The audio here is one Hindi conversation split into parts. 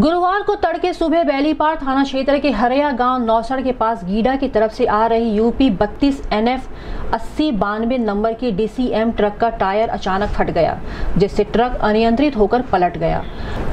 गुरुवार को तड़के सुबह बैलीपार थाना क्षेत्र के हरिया गाँव नौसड़ के पास गीडा की तरफ़ से आ रही यूपी बत्तीस एन एफ़ अस्सी बानवे नंबर की डीसीएम ट्रक का टायर अचानक फट गया, जिससे ट्रक अनियंत्रित होकर पलट गया।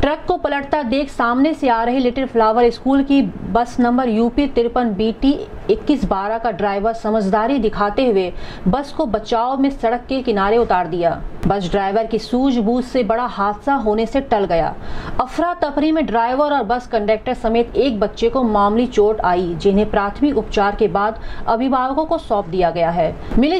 ट्रक को पलटता देख सामने से आ रही लिटिल फ्लावर स्कूल की बस नंबर यूपी तिरपन बी टी इक्कीस बारह का ड्राइवर समझदारी दिखाते हुए बस को बचाव में सड़क के किनारे उतार दिया। बस ड्राइवर की सूझबूझ से बड़ा हादसा होने से टल गया। अफरा तफरी में ड्राइवर और बस कंडक्टर समेत एक बच्चे को मामूली चोट आई, जिन्हें प्राथमिक उपचार के बाद अभिभावकों को सौंप दिया गया है। मिली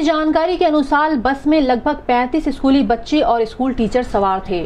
जानकारी के अनुसार बस में लगभग 35 स्कूली बच्चे और स्कूल टीचर सवार थे।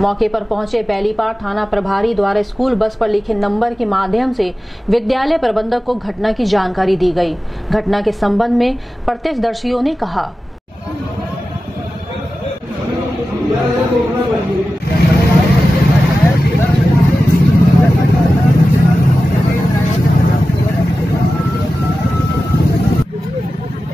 मौके पर पहुँचे बैलीपार थाना प्रभारी द्वारा स्कूल बस पर लिखे नंबर के माध्यम से विद्यालय प्रबंधक को घटना की जानकारी दी गई। घटना के संबंध में प्रत्यक्षदर्शियों ने कहा।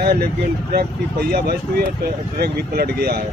है, लेकिन ट्रक की पहिया भस्ट हुई है ट्रक भी पलट गया है।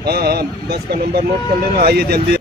हाँ हाँ बस का नंबर नोट कर लेना, आइए जल्दी।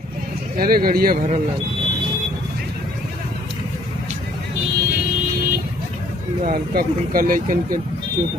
अरे गड़िया भरल लाल। हल्का फुल्का लेकिन के चोट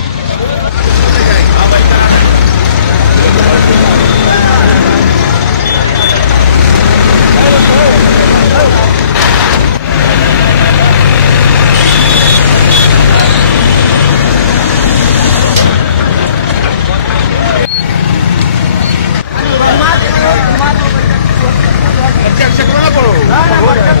भर आए नहीं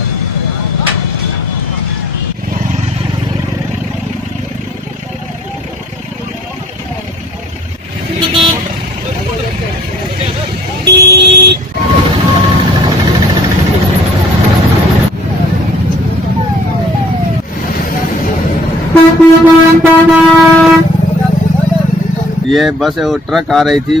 ये बस वो ट्रक आ रही थी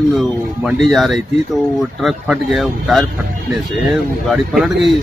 मंडी जा रही थी तो वो ट्रक फट गया टायर फटने से वो गाड़ी पलट गई,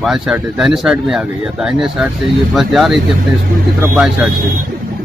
बाएँ साइड दाहिने साइड में आ गई। या दाहिने साइड से ये बस जा रही थी अपने स्कूल की तरफ़ बाएँ साइड से।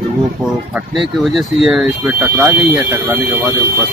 तो वो फटने की वजह से ये इस पर टकरा गई है, टकराने के बाद बस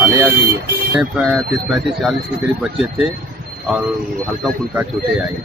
हाले आ गई है। तीस, पैंतीस, चालीस के करीब बच्चे थे और हल्का फुल्का चोटें आई।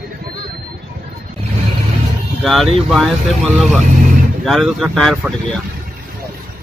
गाड़ी बाएँ से मतलब गाड़ी तो उसका टायर फट गया।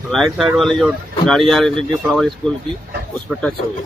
राइट साइड वाली जो गाड़ी जा रही थी फ्लावर स्कूल की उस पर टच हो गई।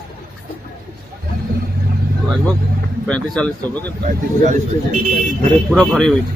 लगभग पैंतीस चालीस सौ के पैंतीस चालीस पूरा भरी हुई थी।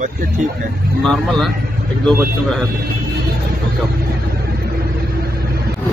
बच्चे ठीक है। नॉर्मल है एक दो बच्चों का है। तो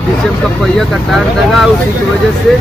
जिसम का पहिया का टायर लगा उसी की वजह से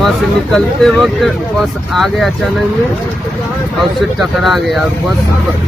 वहाँ से निकलते वक्त बस आ गया अचानक में और उससे टकरा गया। बस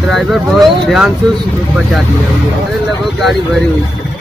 ड्राइवर बहुत ध्यान से उसको बचा दिया। लगभग गाड़ी भरी हुई थी।